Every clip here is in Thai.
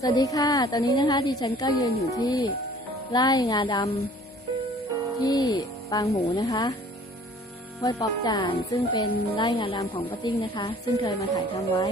สวัสดีค่ะ ตอนนี้นะคะดิฉันก็ยืนอยู่ที่ไร่งาดำที่ปางหมูนะคะห้วยป๊อกจานซึ่งเป็นไร่งาดำของป้าติ้งนะคะ ซึ่งเคยมาถ่ายทำไว้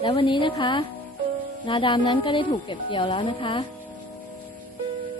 แล้ววันนี้นะคะ งาดำนั้นก็ได้ถูกเก็บเกี่ยวแล้วนะคะ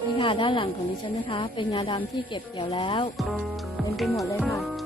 นี่ค่ะด้านหลังของดิฉันนะคะ เป็นงาดำที่เก็บเกี่ยวแล้วเต็มไปหมดเลยค่ะ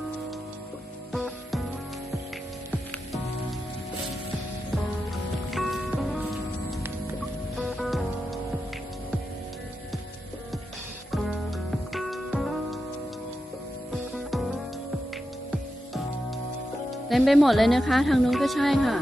เต็มไปหมดเลยนะคะ ทางนู้นก็ใช่ค่ะ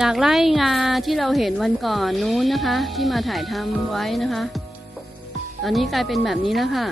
จากไร่งาที่เราเห็นวันก่อนนู้นนะคะ ที่มาถ่ายทำไว้นะคะ ตอนนี้กลายเป็นแบบนี้แล้วค่ะ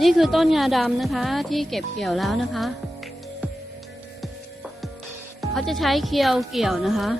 นี่คือต้นงาดำนะคะ ที่เก็บเกี่ยวแล้วนะคะ เขาจะใช้เคียวเกี่ยวนะคะ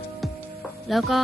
แล้วก็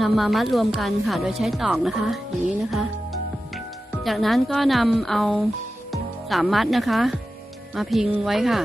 นำมามัดรวมกันค่ะ โดยใช้ตอกนะคะ อย่างนี้นะคะ จากนั้นก็นำเอา สามมัดนะคะ มาพิงไว้ค่ะ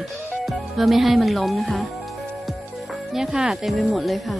เพื่อไม่ให้มันล้มนะคะ เนี่ยค่ะเต็มไปหมดเลยค่ะ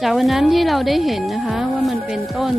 จากวันนั้นที่เราได้เห็นนะคะว่ามันเป็นต้น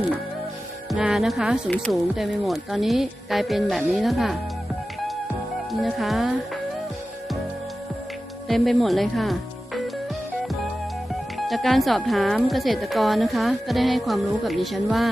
งานะคะ สูงๆเต็มไปหมดตอนนี้กลายเป็นแบบนี้แล้วค่ะ นี่นะคะ เต็มไปหมดเลยค่ะ จากการสอบถามเกษตรกรนะคะ ก็ได้ให้ความรู้กับดิฉันว่า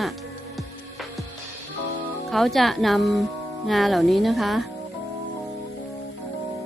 เขาจะนำงาเหล่านี้นะคะ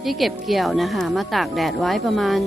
ที่เก็บเกี่ยวนะคะ มาตากแดดไว้ประมาณ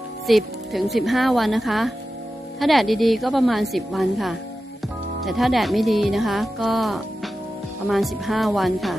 10ถึง15 วันนะคะ ถ้าแดดดีๆ ก็ประมาณ 10 วันค่ะ แต่ถ้าแดดไม่ดีนะคะ ก็ประมาณ 15 วันค่ะ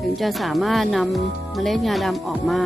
ถึงจะสามารถนำเมล็ดงาดำออกมา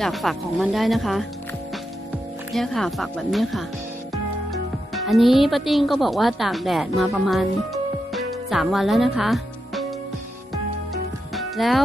จากฝักของมันได้นะคะ เนี่ยค่ะฝักแบบนี้ค่ะ อันนี้ป้าติ้งก็บอกว่าตากแดดมาประมาณ สามวันแล้วนะคะ แล้ว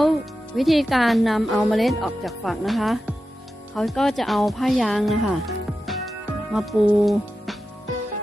วิธีการนำเอาเมล็ดออกจากฝักนะคะ เขาก็จะเอาผ้ายางนะคะ มาปู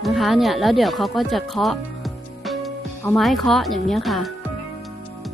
นะคะเนี่ยแล้วเดี๋ยวเขาก็จะเคาะ เอาไม้เคาะอย่างเนี้ยค่ะ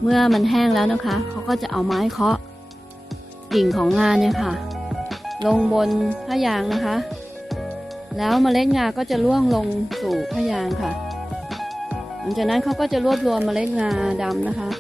เมื่อมันแห้งแล้วนะคะเขาก็จะเอาไม้เคาะกิ่งของงานเนี่ยค่ะ ลงบนผ้ายางนะคะ แล้วเมล็ดงาก็จะร่วงลงสู่ผ้ายางค่ะ ลังจากนั้นเขาก็จะรวบรวมเมล็ดงาดำนะคะ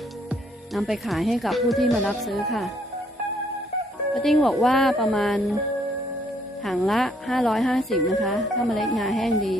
นำไปขายให้กับผู้ที่มารับซื้อค่ะป้าติ้งบอกว่าประมาณถังละ 550 นะคะ ถ้าเมล็ดงาแห้งดี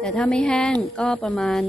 แต่ถ้าไม่แห้งก็ประมาณ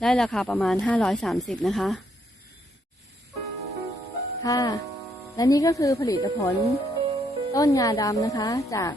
ได้ราคาประมาณ 530 นะคะ ค่ะ และนี่ก็คือผลิตผลต้นงาดำนะคะจาก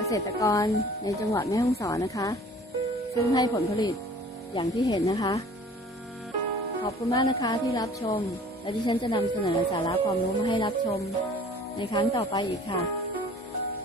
กษตรกรในจังหวัดแม่ฮ่องสอนนะคะ ซึ่งให้ผลผลิตอย่างที่เห็นนะคะ ขอบคุณมากนะคะที่รับชม และดิฉันจะนำเสนอสาระความรู้มาให้รับชม ในครั้งต่อไปอีกค่ะ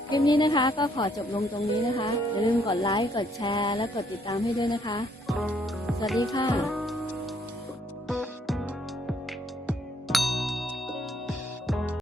คลิปนี้นะคะก็ขอจบลงตรงนี้นะคะอย่าลืมกดไลค์กดแชร์ และกดติดตามให้ด้วยนะคะ สวัสดีค่ะ